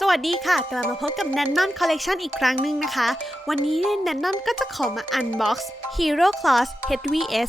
สวัสดีค่ะ กลับมาพบกับแนนนอนคอลเลกชันอีกครั้งหนึ่งนะคะ วันนี้แนนนอนก็จะขอมาอันบ็อกซ์ Hero Claws HVS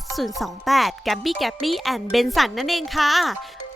028 Gabby Gabby and Benson นั่นเองค่ะ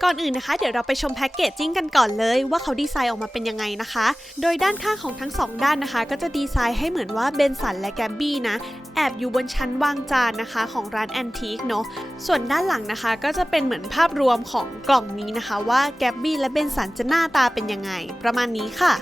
ก่อนอื่นนะคะ เดี๋ยวเราไปชมแพ็กเกจจิ้งกันก่อนเลยว่าเขาดีไซน์ออกมาเป็นยังไงนะคะ โดยด้านข้างของทั้งสองด้านนะคะ ก็จะดีไซน์ให้เหมือนว่าเบนสันและแกบบี้นะ แอบอยู่บนชั้นวางจานนะคะของร้านแอนทิคเนาะส่วนด้านหลังนะคะ ก็จะเป็นเหมือนภาพรวมของกล่องนี้นะคะ ว่าแกบบี้และเบนสันจะหน้าตาเป็นยังไง ประมาณนี้ค่ะ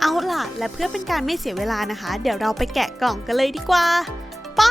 เอาล่ะและเพื่อเป็นการไม่เสียเวลานะคะ เดี๋ยวเราไปแกะกล่องกันเลยดีกว่า ไป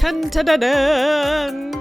ทันทะเดิน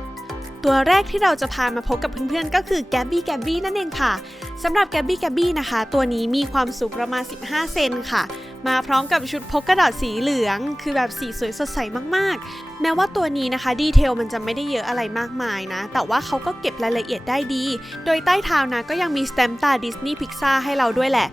ตัวแรกที่เราจะพามาพบกับเพื่อนๆ ก็คือแกบบี้แกบบี้นั่นเองค่ะสำหรับแกบบี้แกบบี้นะคะ ตัวนี้มีความสูงประมาณ 15 เซนค่ะ มาพร้อมกับชุดพกกระดาษสีเหลือง คือแบบสีสวยสดใสมากๆ แม้ว่าตัวนี้นะคะดีเทลมันจะไม่ได้เยอะอะไรมากมายนะ แต่ว่าเขาก็เก็บรายละเอียดได้ดี โดยใต้เท้านะก็ยังมีสแตมป์ตาดิสนีย์พิกซาให้เราด้วยแหละ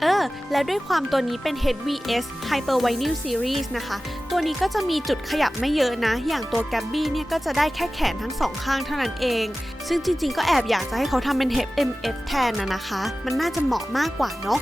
เออ และด้วยความตัวนี้เป็น HVS Hyper Vinyl Series นะคะ ตัวนี้ก็จะมีจุดขยับไม่เยอะนะ อย่างตัวแกบบี้เนี่ยก็จะได้แค่แขนทั้งสองข้างเท่านั้นเอง ซึ่งจริงๆ ก็แอบอยากจะให้เขาทำเป็น HMF แทนนะนะคะ มันน่าจะเหมาะมากกว่าเนาะ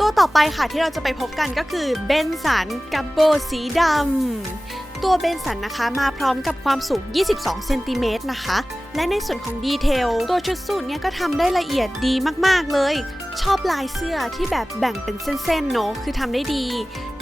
ตัวต่อไปค่ะที่เราจะไปพบกันก็คือเบนสันกับโบสีดำ ตัวเบนสันนะคะมาพร้อมกับความสูง 22 เซนติเมตรนะคะ และในส่วนของดีเทลตัวชุดสูทเนี่ยก็ทำได้ละเอียดดีมากๆเลย ชอบลายเสื้อที่แบบแบ่งเป็นเส้นๆเนาะคือทำได้ดี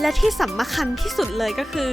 และที่สำคัญที่สุดเลยก็คือ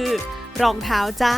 รองเท้าจ้า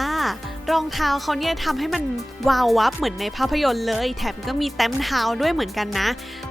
รองเท้าเขาเนี่ยทำให้มันวาววับเหมือนในภาพยนตร์เลย แถมก็มีแต้มเท้าด้วยเหมือนกันนะ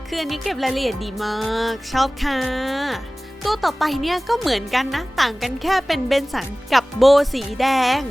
คืออันนี้เก็บรายละเอียดดีมาก ชอบค่ะ ตัวต่อไปเนี่ยก็เหมือนกันนะ ต่างกันแค่เป็นเบนสันกับโบสีแดง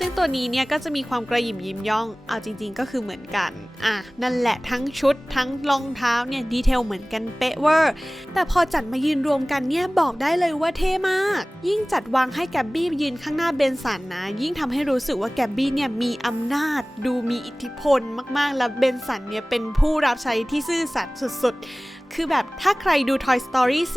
ซึ่งตัวนี้เนี่ยก็จะมีความกระหยิมยิ้มย่อง เอาจริง ๆ ก็คือเหมือนกัน อะ นั่นแหละทั้งชุดทั้งรองเท้าเนี่ยดีเทลเหมือนกันเป๊ะเวอร์ แต่พอจัดมายืนรวมกันเนี่ยบอกได้เลยว่าเท่มาก ยิ่งจัดวางให้แกบบี้ยืนข้างหน้าเบนสันนะ ยิ่งทำให้รู้สึกว่าแกบบี้เนี่ยมีอำนาจ ดูมีอิทธิพลมากๆ และเบนสันเนี่ยเป็นผู้รับใช้ที่ซื่อสัตย์สุดๆ คือแบบถ้าใครดู Toy Story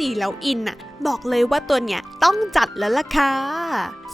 4 แล้วอินอะบอกเลยว่าตัวเนี้ยต้องจัดแล้วล่ะค่ะ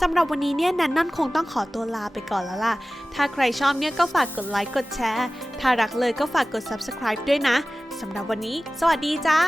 สำหรับวันนี้เนี่ยนันนั่นคงต้องขอตัวลาไปก่อนแล้วล่ะ ถ้าใครชอบเนี่ยก็ฝากกดไลค์กดแชร์ ถ้ารักเลยก็ฝากกด subscribe ด้วยนะสำหรับวันนี้ สวัสดีจ้า